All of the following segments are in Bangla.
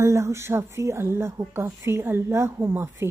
আল্লাহ শাফি, আল্লাহ কাফি, আল্লাহ মাফি।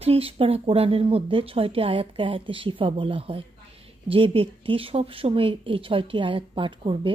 ত্রিশ পারা কোরআনের মধ্যে ছয়টি আয়াতকে আয়াতে শিফা বলা হয়। যে ব্যক্তি সব সময় এই ছয়টি আয়াত পাঠ করবে,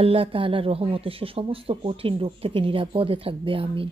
আল্লাহ তাআলার রহমতে সে সমস্ত কঠিন রোগ থেকে নিরাপদে থাকবে, আমিন।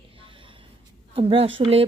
আমরা আসলে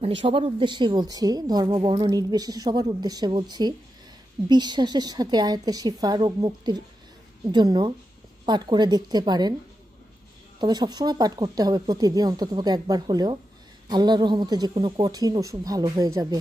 মানে সবার উদ্দেশ্যেই বলছি, ধর্ম, বর্ণ নির্বিশেষে সবার উদ্দেশ্যে বলছি, বিশ্বাসের সাথে আয়াতে শিফা রোগ মুক্তির জন্য পাঠ করে দেখতে পারেন। তবে সবসময় পাঠ করতে হবে প্রতিদিন, অন্তত একবার হলেও। আল্লাহর রহমতে যে কোনো কঠিন ওষুধ ভালো হয়ে যাবে।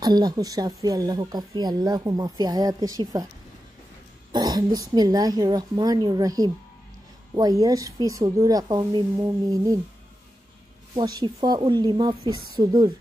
আল্লাহ শাফি, আল্লাহ কাফি, আল্লাহ মাফি, আয়াতে শিফা। বিসমিল্লাহ রহমান রহিম। ওয়াইয়াশফি সুদুর আকমি মুমিনিন। ওয়া শিফা উল্লিমা ফি সুদুর।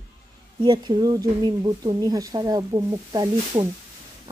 ইয়াখিরুজু মিন বুতুনিহা শারাবু মুক্তালিফুন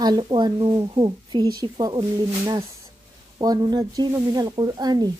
আল ওয়ানুহু ফিহি শিফা উল্লিনাস ওয়ানুনাজিল মিনাল কোরআনি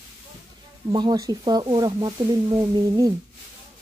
মাহুয়া শিফা ও রহমাতুলিল মোমিনিন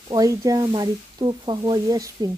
ওয়াইজা মারিত্তু ফাহুয়া ইয়াসফিন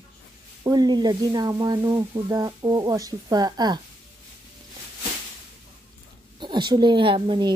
উল্লিল্লাজিন আমানু হুদা ও ওয়াশিফা আ আসলে হ্যাঁ, মানে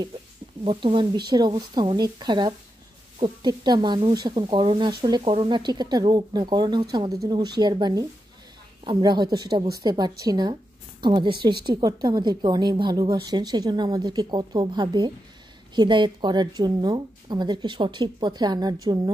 বর্তমান বিশ্বের অবস্থা অনেক খারাপ। প্রত্যেকটা মানুষ এখন করোনা, আসলে করোনা ঠিক একটা রোগ না, করোনা হচ্ছে আমাদের জন্য হুঁশিয়ার বাণী। আমরা হয়তো সেটা বুঝতে পারছি না। আমাদের সৃষ্টিকর্তা আমাদেরকে অনেক ভালোবাসেন সেই জন্য আমাদেরকে কতভাবে হিদায়ত করার জন্য, আমাদেরকে সঠিক পথে আনার জন্য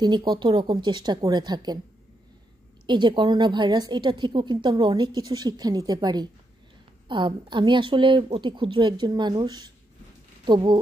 তিনি কত রকম চেষ্টা করে থাকেন। এই যে করোনা ভাইরাস এটা থেকেও কিন্তু আমরা অনেক কিছু শিক্ষা নিতে পারি। আমি আসলে অতি ক্ষুদ্র একজন মানুষ, তবু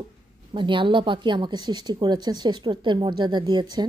মানে আল্লাহ পাকি আমাকে সৃষ্টি করেছেন, শ্রেষ্ঠত্বের মর্যাদা দিয়েছেন।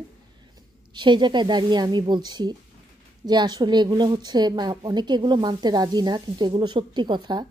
সেই জায়গায় দাঁড়িয়ে আমি বলছি যে আসলে এগুলো হচ্ছে অনেকে এগুলো মানতে রাজি না, কিন্তু এগুলো সত্যি কথা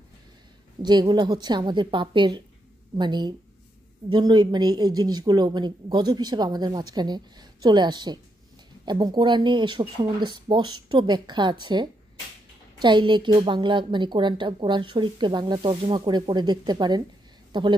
যে এগুলো হচ্ছে আমাদের পাপের মানে জন্যই মানে এই জিনিসগুলো মানে গজব হিসেবে আমাদের মাঝখানে চলে আসে। এবং কোরআনে এসব সম্বন্ধে স্পষ্ট ব্যাখ্যা আছে। চাইলে কেউ বাংলা মানে কোরআনটা কোরআন শরীফকে বাংলা তর্জমা করে পড়ে দেখতে পারেন। তাহলে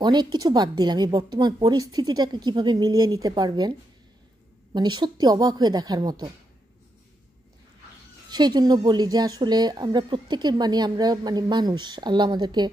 অনেক কিছু বাদ দিলাম। এই বর্তমান পরিস্থিতিটাকে কীভাবে মিলিয়ে নিতে পারবেন? মানে সত্যি অবাক হয়ে দেখার মতো। সেই জন্য বলি যে আসলে আমরা প্রত্যেকের মানে আমরা মানে মানুষ। আল্লাহ আমাদেরকে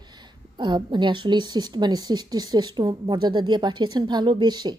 মানে আসলে সৃষ্টি মানে সৃষ্টির শ্রেষ্ঠ মর্যাদা দিয়ে পাঠিয়েছেন ভালোবেসে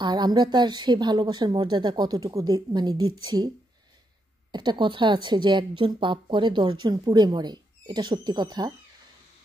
আর আমরা তার সেই ভালোবাসার মর্যাদা কতটুকু মানে দিচ্ছি? একটা কথা আছে যে একজন পাপ করে দশজন পুড়ে মরে। এটা সত্যি কথা।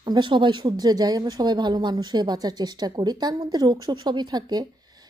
আমরা সবাই শুধরে যাই, আমরা সবাই ভালো মানুষ হয়ে বাঁচার চেষ্টা করি। তার মধ্যে রোগ শোক সবই থাকে।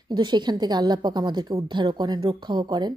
কিন্তু সেখান থেকে আল্লাহ পাক আমাদেরকে উদ্ধারও করেন, রক্ষাও করেন।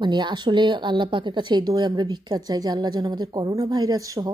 মানে আসলে আল্লাহ পাকের কাছে এই দোয় আমরা ভিক্ষা চাই যে আল্লাহ যেন আমাদের করোনা ভাইরাস সহ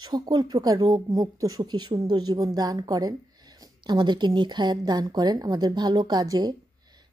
সকল প্রকার রোগ, মুক্ত, সুখী, সুন্দর জীবন দান করেন, আমাদেরকে নিখায়াত দান করেন, আমাদের ভালো কাজে,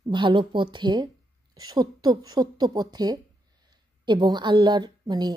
ভালো পথে, সত্য সত্য পথে এবং আল্লাহর মানে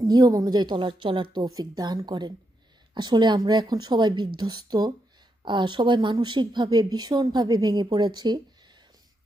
নিয়ম অনুযায়ী চলার চলার তৌফিক দান করেন। আসলে আমরা এখন সবাই বিধ্বস্ত সবাই মানসিকভাবে ভীষণভাবে ভেঙে পড়েছি।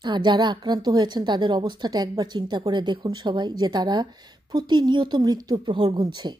আর যারা আক্রান্ত হয়েছেন, তাদের অবস্থাটা একবার চিন্তা করে দেখুন সবাই যে তারা প্রতিনিয়ত মৃত্যুর প্রহর গুনছে।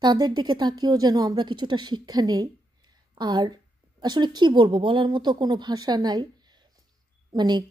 তাদের দিকে তাকিয়েও যেন আমরা কিছুটা শিক্ষা নেই। আর আসলে কি বলব, বলার মতো কোনো ভাষা নাই। মানে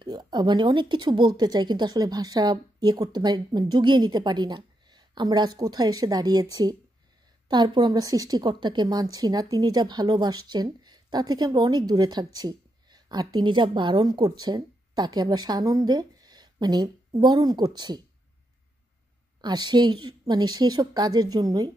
মানে অনেক কিছু বলতে চাই, কিন্তু আসলে ভাষা ইয়ে করতে পারি মানে জুগিয়ে নিতে পারি না। আমরা আজ কোথায় এসে দাঁড়িয়েছি? তারপর আমরা সৃষ্টিকর্তাকে মানছি না, তিনি যা ভালোবাসছেন, তা থেকে আমরা অনেক দূরে থাকছি। আর তিনি যা বারণ করছেন তাকে আমরা সানন্দে মানে বরণ করছি। আর সেই মানে সেই সব কাজের জন্যই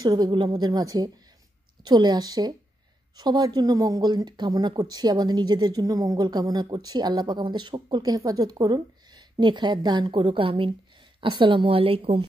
স্বরূপ এগুলো আমাদের মাঝে চলে আসে। সবার জন্য মঙ্গল কামনা করছি, আমাদের নিজেদের জন্য মঙ্গল কামনা করছি। আল্লাপাক আমাদের সকলকে হেফাজত করুন, নেখায়াত দান করুক, আমিন। আসসালামু আলাইকুম।